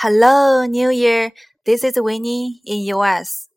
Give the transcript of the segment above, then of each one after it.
Hello, New Year. This is Winnie in US.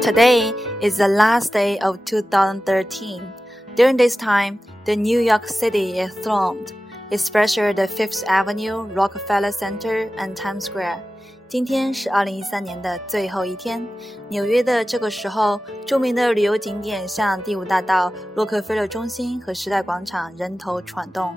Today is the last day of 2013. During this time, the New York City is thronged, especially the Fifth Avenue, Rockefeller Center, and Times Square. 今天是二零一三年的最后一天，纽约的这个时候，着名的旅游景点像第五大道、洛克菲勒中心和时代广场人头攒动。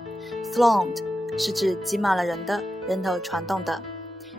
Thronged 是指挤满了人的、人头攒动的。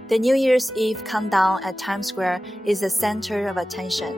The New Year's Eve countdown at Times Square is the center of attention.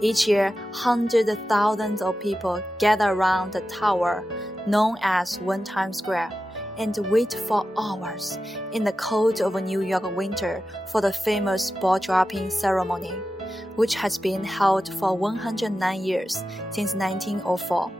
Each year, hundreds of thousands of people gather around the tower, known as One Times Square and wait for hours in the cold of a New York winter for the famous ball dropping ceremony, which has been held for 109 years since 1904.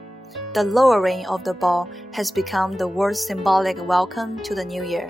The lowering of the ball has become the world's symbolic welcome to the new year.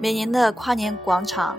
每年的跨年广场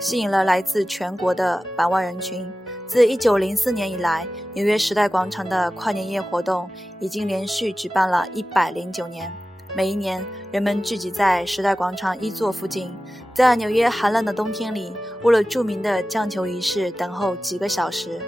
吸引了来自全国的百万人群。自1904年以来，纽约时代广场的跨年夜活动已经连续举办了一百零九年。每一年，人们聚集在时代广场一座附近，在纽约寒冷的冬天里，为了著名的降球仪式等候几个小时。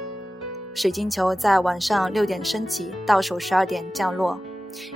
水晶球在晚上六点升起，倒数十二点降落。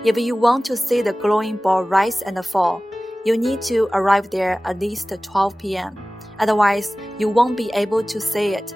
If you want to see the glowing ball rise and fall, you need to arrive there at least 12 p.m. Otherwise, you won't be able to see it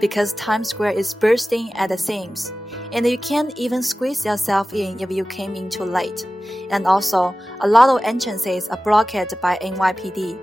because Times Square is bursting at the seams, and you can't even squeeze yourself in if you came in too late. And also, a lot of entrances are blocked by NYPD.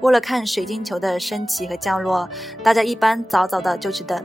为了看水晶球的升起和降落，大家一般早早的就去等，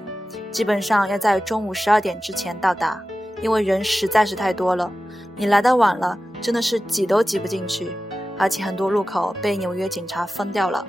基本上要在中午十二点之前到达，因为人实在是太多了。你来的晚了，真的是挤都挤不进去，而且很多路口被纽约警察封掉了。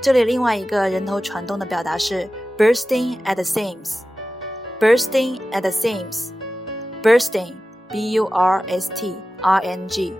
这里另外一个人头攒动的表达是 bursting at the seams。bursting at the seams。bursting b u r s t r n g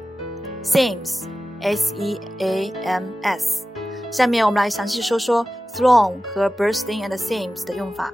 seams s e a m s。下面我们来详细说说 throng 和 bursting at the seams 的用法。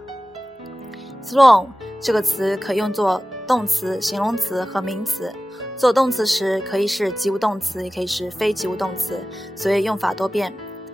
Throng 这个词可用作动词、形容词和名词。做动词时可以是及物动词，也可以是非及物动词，所以用法多变。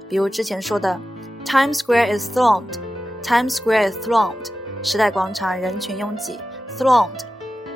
比如之前说的，Times Square is thronged，Times Square is thronged，时代广场人群拥挤，thronged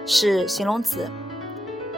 是形容词。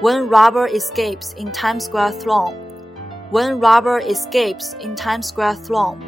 When robber escapes in Times Square throng，When robber escapes in Times Square throng，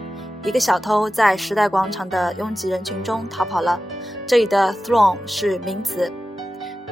一个小偷在时代广场的拥挤人群中逃跑了。这里的 throng 是名词。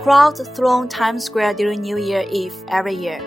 Crowds throng Times Square during New Year Eve every year.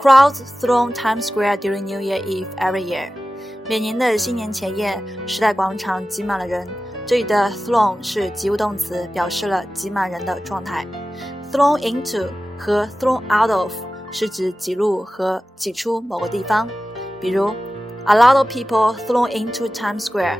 Crowds throng Times Square during New Year Eve every year. 每年的新年前夜，时代广场挤满了人。这里的 throng 是及物动词，表示了挤满人的状态。thrown into 和 thrown out of 是指挤入和挤出某个地方。比如 A lot of people throng into Times Square.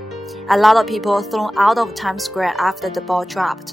A lot of people throng out of Times Square after the ball dropped.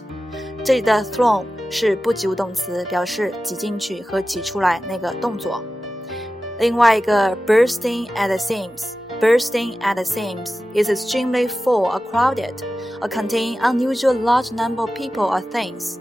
这里的 throng 是不及物动词，表示挤进去和挤出来那个动作。另外一个 bursting at the seams。bursting at the seams is extremely full or crowded or contain unusual large number of people or things.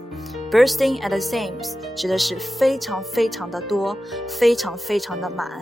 Bursting at the seams 指的是非常非常的多，非常非常的满。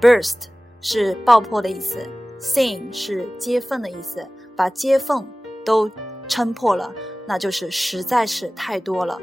Burst 是爆破的意思，seam 是接缝的意思，把接缝都撑破了，那就是实在是太多了。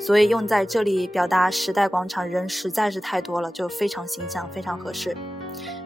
所以用在这里表达时代广场人实在是太多了，就非常形象，非常合适。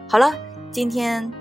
好了。今天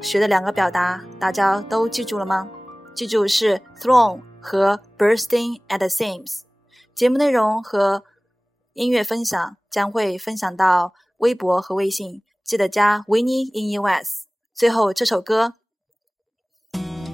学的两个表达，大家都记住了吗？记住是 thrown 和 bursting at the seams。节目内容和音乐分享将会分享到微博和微信，记得加 Winnie in US。最后这首歌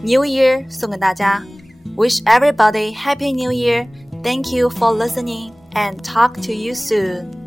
New Year 送给大家，Wish everybody Happy New Year。Thank you for listening and talk to you soon.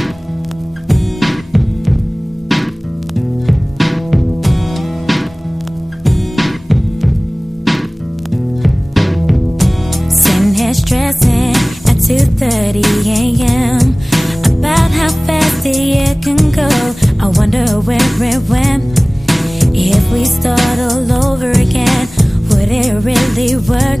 If we start all over again, would it really work?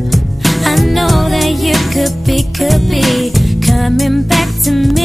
I know that you could be, could be. coming back to me.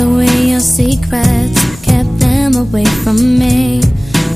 Away your secrets, kept them away from me.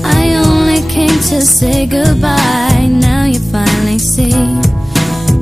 I only came to say goodbye. Now you finally see.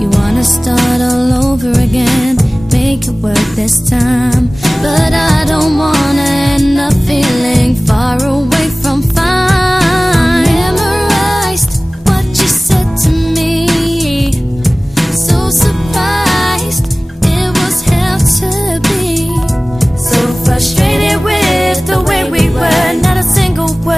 You wanna start all over again, make it work this time. But I don't wanna end up feeling far away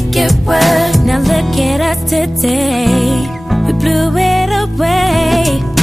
make it work. Now look at us today. We blew it away.